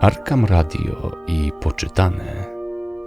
Arkam Radio i Poczytane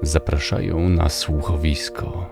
zapraszają na słuchowisko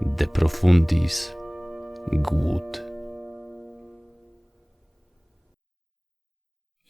De Profundis Głód.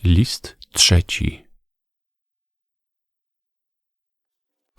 List trzeci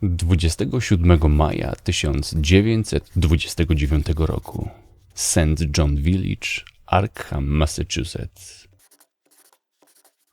27 maja 1929 roku St. John Village, Arkham, Massachusetts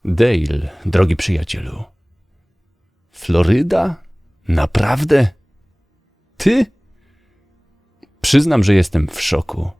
Dale, drogi przyjacielu. Floryda? Naprawdę? Ty? Przyznam, że jestem w szoku.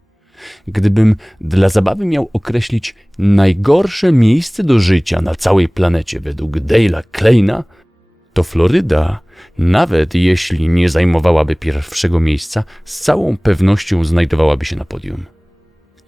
Gdybym dla zabawy miał określić najgorsze miejsce do życia na całej planecie według Dale'a Kleina, to Floryda, nawet jeśli nie zajmowałaby pierwszego miejsca, z całą pewnością znajdowałaby się na podium.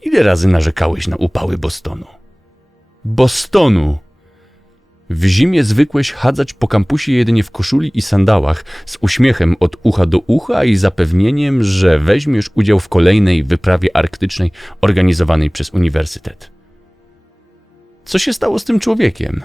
Ile razy narzekałeś na upały Bostonu? Bostonu! W zimie zwykłeś chadzać po kampusie jedynie w koszuli i sandałach, z uśmiechem od ucha do ucha i zapewnieniem, że weźmiesz udział w kolejnej wyprawie arktycznej organizowanej przez uniwersytet. Co się stało z tym człowiekiem?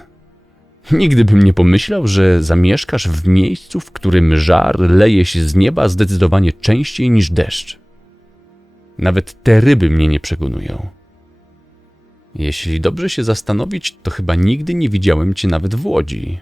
Nigdy bym nie pomyślał, że zamieszkasz w miejscu, w którym żar leje się z nieba zdecydowanie częściej niż deszcz. Nawet te ryby mnie nie przekonują. Jeśli dobrze się zastanowić, to chyba nigdy nie widziałem cię nawet w łodzi.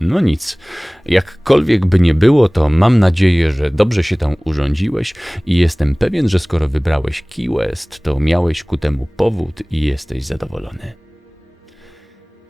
No nic, jakkolwiek by nie było, to mam nadzieję, że dobrze się tam urządziłeś i jestem pewien, że skoro wybrałeś Key West, to miałeś ku temu powód i jesteś zadowolony.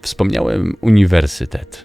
Wspomniałem uniwersytet.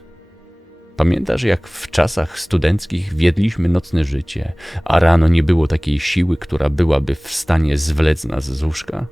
Pamiętasz, jak w czasach studenckich wiedliśmy nocne życie, a rano nie było takiej siły, która byłaby w stanie zwlec nas z łóżka?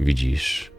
Widzisz,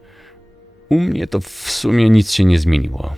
u mnie to w sumie nic się nie zmieniło.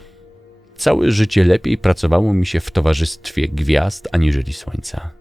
Całe życie lepiej pracowało mi się w towarzystwie gwiazd aniżeli słońca.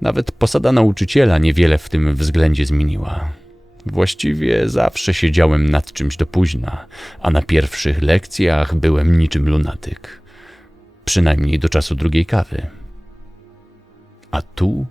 Nawet posada nauczyciela niewiele w tym względzie zmieniła. Właściwie zawsze siedziałem nad czymś do późna, a na pierwszych lekcjach byłem niczym lunatyk. Przynajmniej do czasu drugiej kawy. A tu?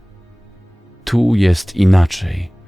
Tu jest inaczej.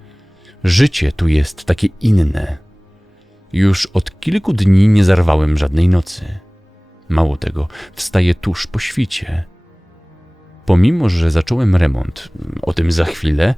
Życie tu jest takie inne. Już od kilku dni nie zarwałem żadnej nocy. Mało tego, wstaję tuż po świcie. Pomimo, że zacząłem remont, o tym za chwilę,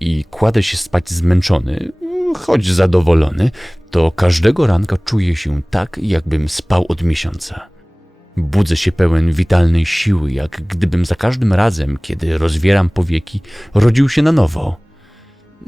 i kładę się spać zmęczony, choć zadowolony, to każdego ranka czuję się tak, jakbym spał od miesiąca. Budzę się pełen witalnej siły, jak gdybym za każdym razem, kiedy rozwieram powieki, rodził się na nowo.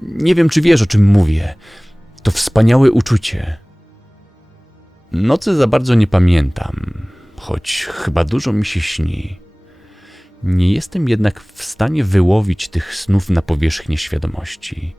Nie wiem, czy wiesz, o czym mówię. To wspaniałe uczucie. Nocy za bardzo nie pamiętam, choć chyba dużo mi się śni. Nie jestem jednak w stanie wyłowić tych snów na powierzchnię świadomości.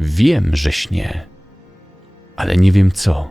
Wiem, że śnię, ale nie wiem co.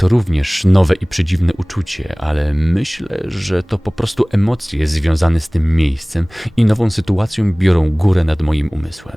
To również nowe i przedziwne uczucie, ale myślę, że to po prostu emocje związane z tym miejscem i nową sytuacją biorą górę nad moim umysłem.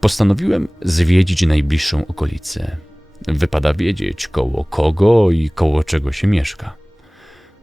Postanowiłem zwiedzić najbliższą okolicę. Wypada wiedzieć, koło kogo i koło czego się mieszka.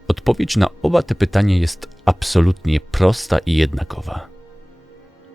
Odpowiedź na oba te pytania jest absolutnie prosta i jednakowa.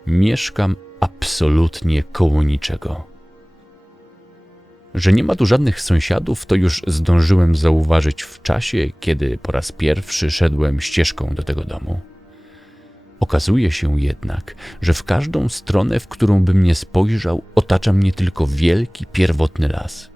Mieszkam absolutnie koło niczego. Że nie ma tu żadnych sąsiadów, to już zdążyłem zauważyć w czasie, kiedy po raz pierwszy szedłem ścieżką do tego domu. Okazuje się jednak, że w każdą stronę, w którą bym nie spojrzał, otacza mnie tylko wielki, pierwotny las.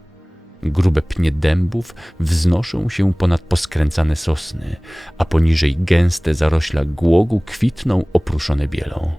Grube pnie dębów wznoszą się ponad poskręcane sosny, a poniżej gęste zarośla głogu kwitną opruszone bielą.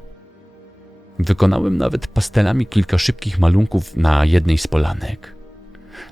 Wykonałem nawet pastelami kilka szybkich malunków na jednej z polanek.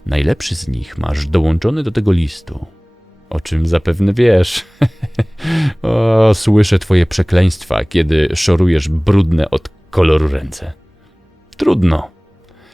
Najlepszy z nich masz dołączony do tego listu. O czym zapewne wiesz. o, słyszę twoje przekleństwa, kiedy szorujesz brudne od koloru ręce. Trudno.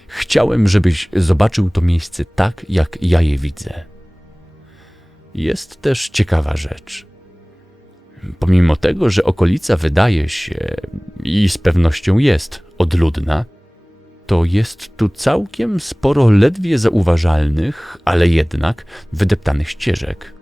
Chciałem, żebyś zobaczył to miejsce tak, jak ja je widzę. Jest też ciekawa rzecz. Pomimo tego, że okolica wydaje się, i z pewnością jest, odludna, to jest tu całkiem sporo ledwie zauważalnych, ale jednak wydeptanych ścieżek.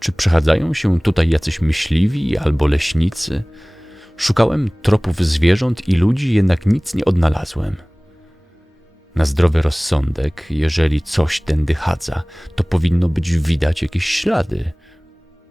Czy przechadzają się tutaj jacyś myśliwi albo leśnicy? Szukałem tropów zwierząt i ludzi, jednak nic nie odnalazłem. Na zdrowy rozsądek, jeżeli coś tędy chadza, to powinno być widać jakieś ślady.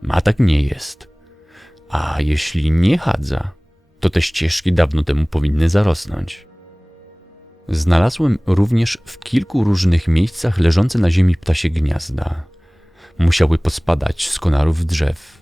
A tak nie jest. A jeśli nie chadza, to te ścieżki dawno temu powinny zarosnąć. Znalazłem również w kilku różnych miejscach leżące na ziemi ptasie gniazda. Musiały pospadać z konarów drzew.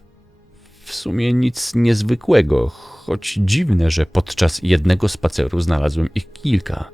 W sumie nic niezwykłego, choć dziwne, że podczas jednego spaceru znalazłem ich kilka.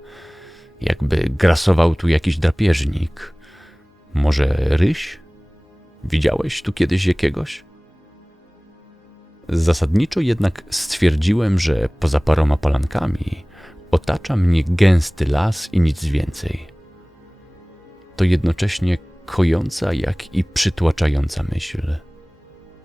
Jakby grasował tu jakiś drapieżnik. Może ryś? Widziałeś tu kiedyś jakiegoś? Zasadniczo jednak stwierdziłem, że poza paroma palankami otacza mnie gęsty las i nic więcej. To jednocześnie kojąca, jak i przytłaczająca myśl.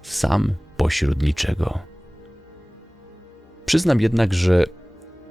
Sam pośród niczego. Przyznam jednak, że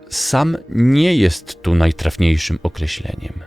sam nie jest tu najtrafniejszym określeniem.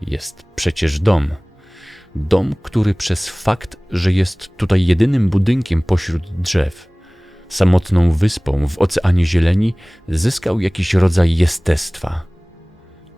Jest przecież dom. Dom, który przez fakt, że jest tutaj jedynym budynkiem pośród drzew, samotną wyspą w oceanie zieleni, zyskał jakiś rodzaj jestestwa.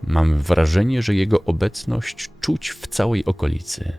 Mam wrażenie, że jego obecność czuć w całej okolicy.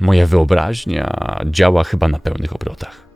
Moja wyobraźnia działa chyba na pełnych obrotach.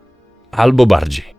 Albo bardziej.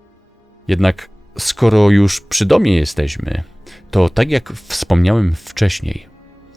Jednak skoro już przy domie jesteśmy, to tak jak wspomniałem wcześniej,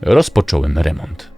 rozpocząłem remont.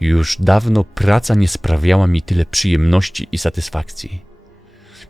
Już dawno praca nie sprawiała mi tyle przyjemności i satysfakcji.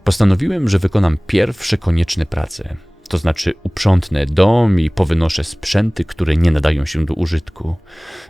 Postanowiłem, że wykonam pierwsze konieczne prace, to znaczy uprzątnę dom i powynoszę sprzęty, które nie nadają się do użytku.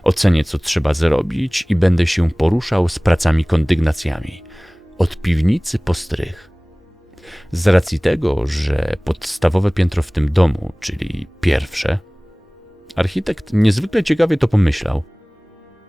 Ocenię, co trzeba zrobić i będę się poruszał z pracami kondygnacjami. Od piwnicy po strych. Z racji tego, że podstawowe piętro w tym domu, czyli pierwsze, architekt niezwykle ciekawie to pomyślał.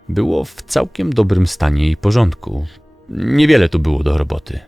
Było w całkiem dobrym stanie i porządku. Niewiele tu było do roboty.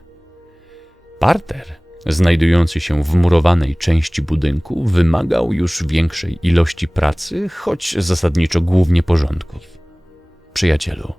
Parter, znajdujący się w murowanej części budynku, wymagał już większej ilości pracy, choć zasadniczo głównie porządków. Przyjacielu,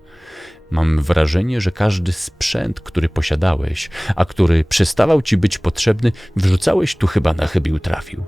Mam wrażenie, że każdy sprzęt, który posiadałeś, a który przestawał ci być potrzebny, wrzucałeś tu chyba na chybił trafił.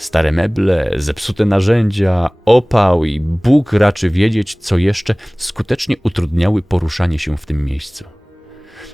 Stare meble, zepsute narzędzia, opał i Bóg raczy wiedzieć, co jeszcze skutecznie utrudniały poruszanie się w tym miejscu.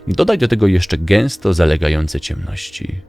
Dodaj do tego jeszcze gęsto zalegające ciemności.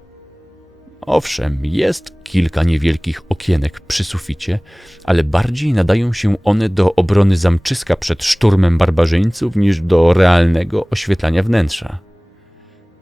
Owszem, jest kilka niewielkich okienek przy suficie, ale bardziej nadają się one do obrony zamczyska przed szturmem barbarzyńców niż do realnego oświetlania wnętrza.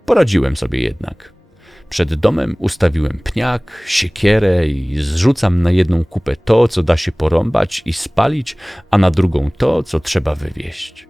Poradziłem sobie jednak. Przed domem ustawiłem pniak, siekierę i zrzucam na jedną kupę to, co da się porąbać i spalić, a na drugą to, co trzeba wywieźć.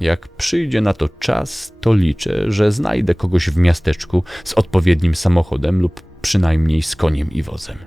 Jak przyjdzie na to czas, to liczę, że znajdę kogoś w miasteczku z odpowiednim samochodem lub przynajmniej z koniem i wozem.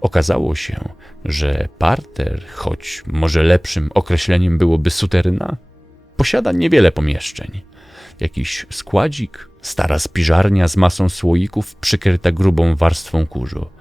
Okazało się, że parter, choć może lepszym określeniem byłoby suteryna, posiada niewiele pomieszczeń. Jakiś składzik, stara spiżarnia z masą słoików przykryta grubą warstwą kurzu –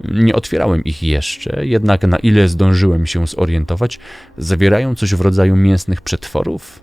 nie otwierałem ich jeszcze, jednak na ile zdążyłem się zorientować, zawierają coś w rodzaju mięsnych przetworów.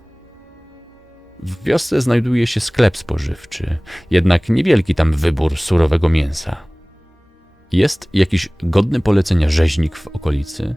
W wiosce znajduje się sklep spożywczy, jednak niewielki tam wybór surowego mięsa. Jest jakiś godny polecenia rzeźnik w okolicy?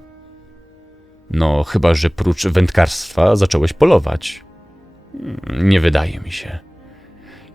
No, chyba że prócz wędkarstwa zacząłeś polować. Hmm, nie wydaje mi się.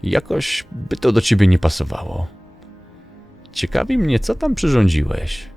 Jakoś by to do ciebie nie pasowało. Ciekawi mnie, co tam przyrządziłeś.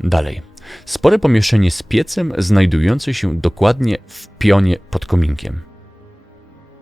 Dalej. Spore pomieszczenie z piecem znajdujące się dokładnie w pionie pod kominkiem.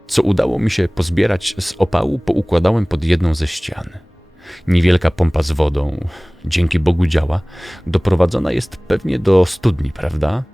Co udało mi się pozbierać z opału, poukładałem pod jedną ze ścian. Niewielka pompa z wodą, dzięki Bogu działa, doprowadzona jest pewnie do studni, prawda?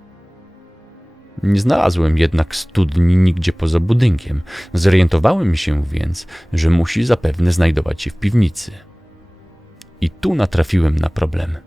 Nie znalazłem jednak studni nigdzie poza budynkiem. Zorientowałem się więc, że musi zapewne znajdować się w piwnicy. I tu natrafiłem na problem.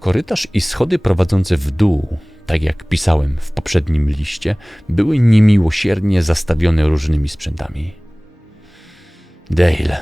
Korytarz i schody prowadzące w dół, tak jak pisałem w poprzednim liście, były niemiłosiernie zastawione różnymi sprzętami. Dale,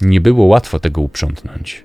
nie było łatwo tego uprzątnąć.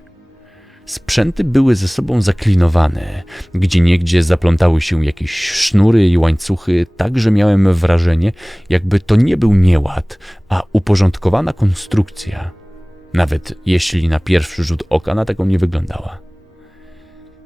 Sprzęty były ze sobą zaklinowane, gdzie niegdzie zaplątały się jakieś sznury i łańcuchy, tak że miałem wrażenie, jakby to nie był nieład, a uporządkowana konstrukcja – nawet jeśli na pierwszy rzut oka na taką nie wyglądała.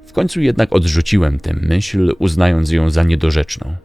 W końcu jednak odrzuciłem tę myśl, uznając ją za niedorzeczną.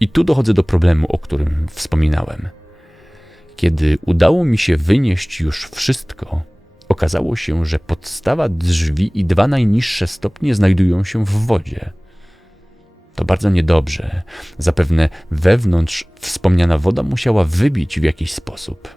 I tu dochodzę do problemu, o którym wspominałem. Kiedy udało mi się wynieść już wszystko, okazało się, że podstawa drzwi i dwa najniższe stopnie znajdują się w wodzie. To bardzo niedobrze. Zapewne wewnątrz wspomniana woda musiała wybić w jakiś sposób.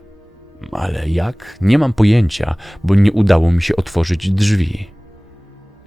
Ale jak? Nie mam pojęcia, bo nie udało mi się otworzyć drzwi.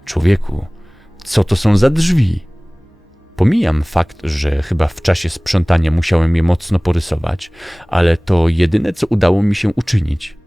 Człowieku, co to są za drzwi? Pomijam fakt, że chyba w czasie sprzątania musiałem je mocno porysować, ale to jedyne, co udało mi się uczynić.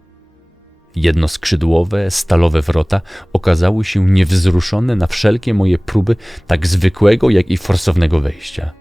Jednoskrzydłowe, stalowe wrota okazały się niewzruszone na wszelkie moje próby tak zwykłego, jak i forsownego wejścia.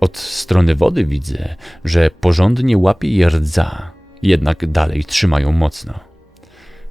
Od strony wody widzę, że porządnie łapie je rdza, jednak dalej trzymają mocno.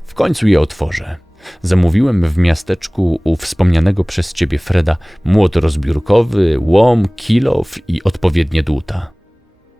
W końcu je otworzę. Zamówiłem w miasteczku u wspomnianego przez ciebie Freda młot rozbiórkowy, łom, kilow i odpowiednie dłuta.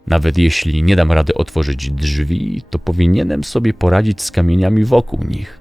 Nawet jeśli nie dam rady otworzyć drzwi, to powinienem sobie poradzić z kamieniami wokół nich.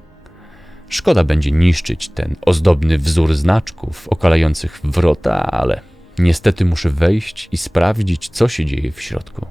Szkoda będzie niszczyć ten ozdobny wzór znaczków okalających wrota, ale niestety muszę wejść i sprawdzić, co się dzieje w środku.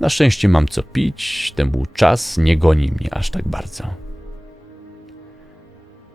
Na szczęście mam co pić, temu czas nie goni mnie aż tak bardzo.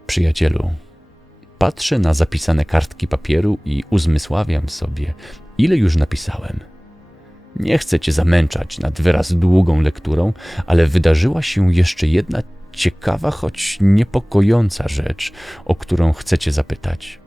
Przyjacielu, patrzę na zapisane kartki papieru i uzmysławiam sobie, ile już napisałem. Nie chcę cię zamęczać nad wyraz długą lekturą, ale wydarzyła się jeszcze jedna ciekawa, choć niepokojąca rzecz, o którą chcę cię zapytać.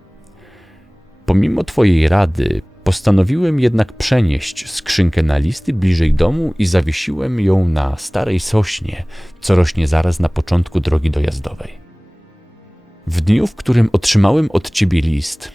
Pomimo twojej rady, postanowiłem jednak przenieść skrzynkę na listy bliżej domu i zawiesiłem ją na starej sośnie, co rośnie zaraz na początku drogi dojazdowej. W dniu, w którym otrzymałem od ciebie list,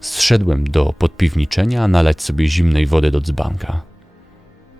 zszedłem do podpiwniczenia nalać sobie zimnej wody do dzbanka.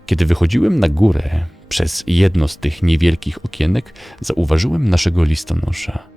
Kiedy wychodziłem na górę, przez jedno z tych niewielkich okienek zauważyłem naszego listonosza.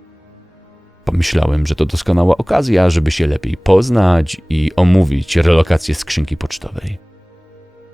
Pomyślałem, że to doskonała okazja, żeby się lepiej poznać i omówić relokację skrzynki pocztowej.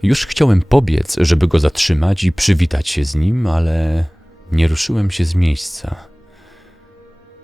Już chciałem pobiec, żeby go zatrzymać i przywitać się z nim, ale nie ruszyłem się z miejsca.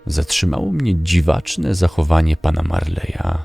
Zatrzymało mnie dziwaczne zachowanie pana Marleya.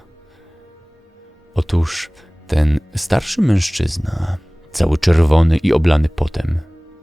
Otóż ten starszy mężczyzna cały czerwony i oblany potem.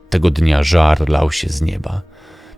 Tego dnia żar lał się z nieba.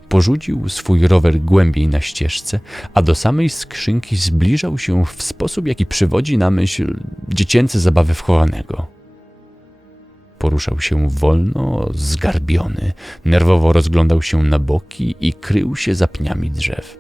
Porzucił swój rower głębiej na ścieżce, a do samej skrzynki zbliżał się w sposób, jaki przywodzi na myśl dziecięce zabawy wchowanego. Poruszał się wolno, zgarbiony, nerwowo rozglądał się na boki i krył się za pniami drzew.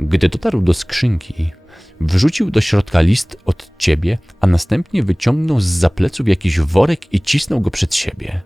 Gdy dotarł do skrzynki, Wrzucił do środka list od ciebie, a następnie wyciągnął z zapleców jakiś worek i cisnął go przed siebie.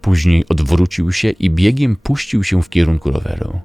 Później odwrócił się i biegiem puścił się w kierunku roweru.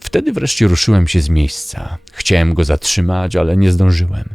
Wtedy wreszcie ruszyłem się z miejsca. Chciałem go zatrzymać, ale nie zdążyłem.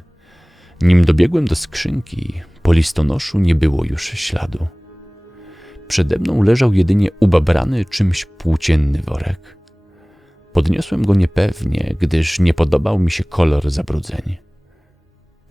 Nim dobiegłem do skrzynki, po listonoszu nie było już śladu. Przede mną leżał jedynie ubabrany czymś płócienny worek. Podniosłem go niepewnie, gdyż nie podobał mi się kolor zabrudzeń.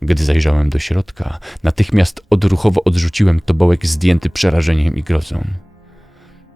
Gdy zajrzałem do środka, natychmiast odruchowo odrzuciłem tobołek zdjęty przerażeniem i grozą.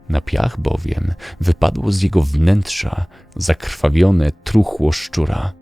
Na piach bowiem wypadło z jego wnętrza zakrwawione truchło szczura.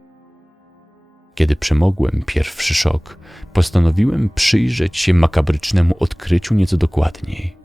Kiedy przemogłem pierwszy szok, postanowiłem przyjrzeć się makabrycznemu odkryciu nieco dokładniej.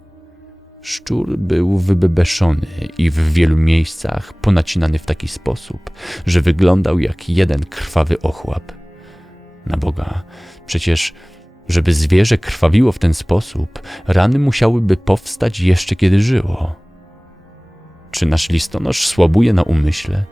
Szczur był wybebeszony i w wielu miejscach ponacinany w taki sposób, że wyglądał jak jeden krwawy ochłap. Na Boga, przecież żeby zwierzę krwawiło w ten sposób, rany musiałyby powstać jeszcze kiedy żyło. Czy nasz listonosz słabuje na umyśle?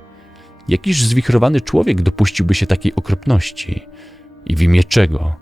Jakiż zwichrowany człowiek dopuściłby się takiej okropności? I w imię czego?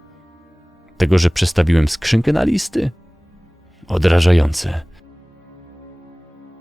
Tego, że przestawiłem skrzynkę na listy? Odrażające.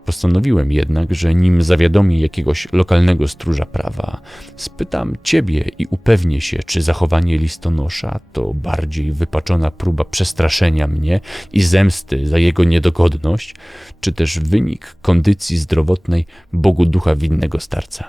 Postanowiłem jednak, że nim zawiadomi jakiegoś lokalnego stróża prawa, spytam ciebie i upewnię się, czy zachowanie listonosza to bardziej wypaczona próba przestraszenia mnie i zemsty za jego niedogodność, czy też wynik kondycji zdrowotnej Bogu ducha winnego starca.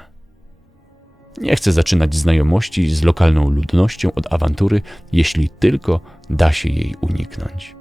Nie chcę zaczynać znajomości z lokalną ludnością od awantury, jeśli tylko da się jej uniknąć.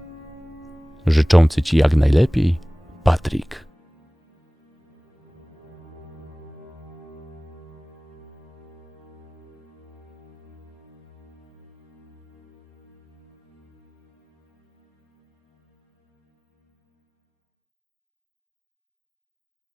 Życzący ci jak najlepiej, Patryk.